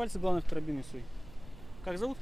пальцы, главное, в карабин суй. Как зовут?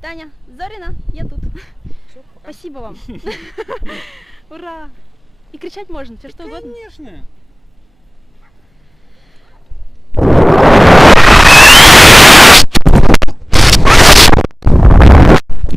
Таня, Зорина, я тут. Все, пока. Спасибо вам. Ура! И кричать можно, все что угодно. Конечно.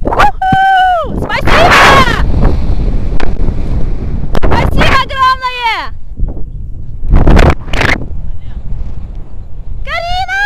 Уху! Спасибо! Спасибо огромное! Карина!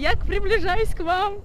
Я приближаюсь к вам.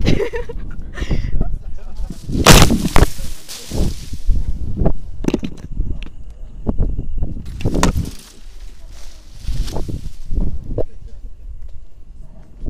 Ты!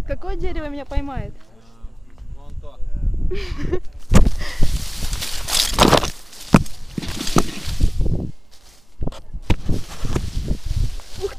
Какое дерево меня поймает? Вон то.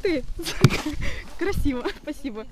Красиво, спасибо.